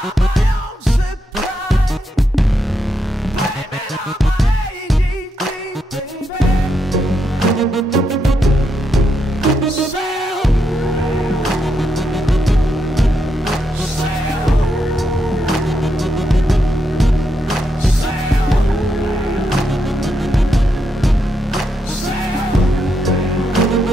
Baby, baby, baby.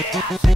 Thank you.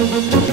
baby.